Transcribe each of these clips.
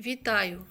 Вітаю!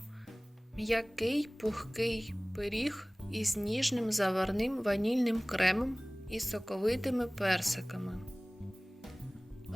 М'який пухкий пиріг із ніжним заварним ванільним кремом і соковитими персиками.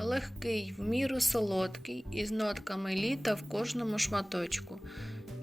Легкий, в міру солодкий, із нотками літа в кожному шматочку.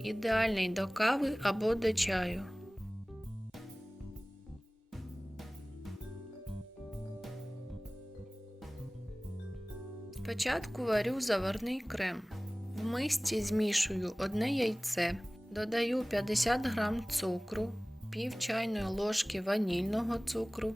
Ідеальний до кави або до чаю. Спочатку варю заварний крем. Мисці змішую одне яйце, додаю 50 г цукру, пів чайної ложки ванільного цукру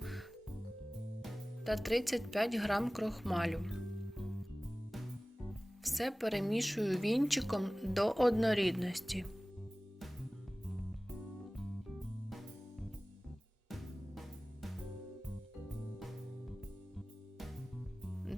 та 35 г крохмалю. Все перемішую вінчиком до однорідності.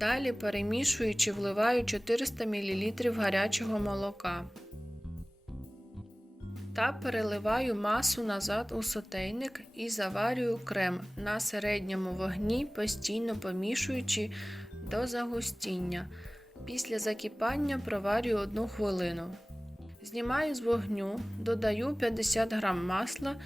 Далі перемішуючи вливаю 400 мл гарячого молока та переливаю масу назад у сотейник і заварюю крем на середньому вогні, постійно помішуючи до загустіння. Після закипання проварюю 1 хвилину. Знімаю з вогню, додаю 50 г масла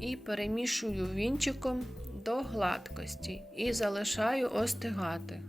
і перемішую вінчиком до гладкості і залишаю остигати.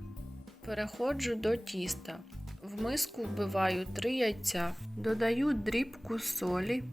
Переходжу до тіста. В миску вбиваю 3 яйця, додаю дрібку солі,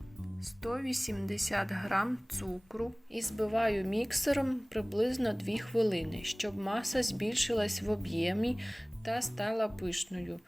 180 г цукру і збиваю міксером приблизно 2 хвилини, щоб маса збільшилась в об'ємі та стала пишною.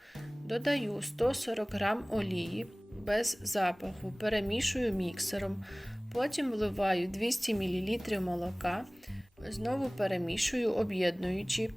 Додаю 140 г олії без запаху, перемішую міксером, потім вливаю 200 мл молока, знову перемішую, об'єднуючи.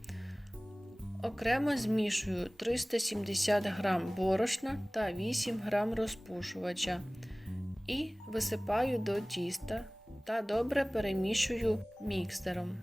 Окремо змішую 370 г борошна та 8 г розпушувача і висипаю до тіста та добре перемішую міксером.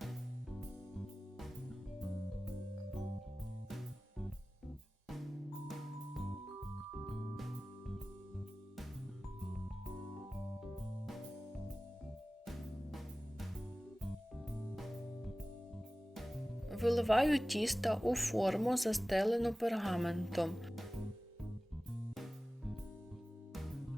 Виливаю тіста у форму, застелену пергаментом.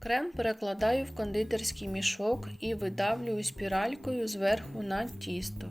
Крем перекладаю в кондитерський мішок і видавлюю спіралькою зверху на тісто.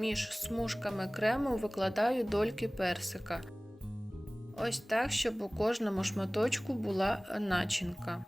Між смужками крему викладаю дольки персика. Ось так, щоб у кожному шматочку була начинка.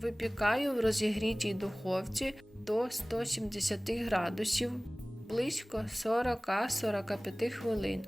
Випікаю в розігрітій духовці до 170 градусів близько 40-45 хвилин.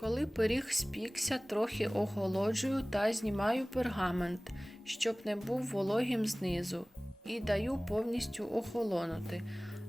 Коли пиріг спікся, трохи охолоджую та знімаю пергамент, щоб не був вологим знизу, і даю повністю охолонути.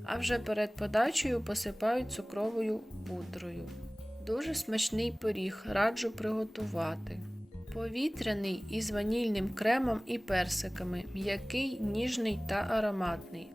А вже перед подачею посипаю цукровою пудрою. Дуже смачний пиріг, раджу приготувати. Повітряний із ванільним кремом і персиками, м'який, ніжний та ароматний.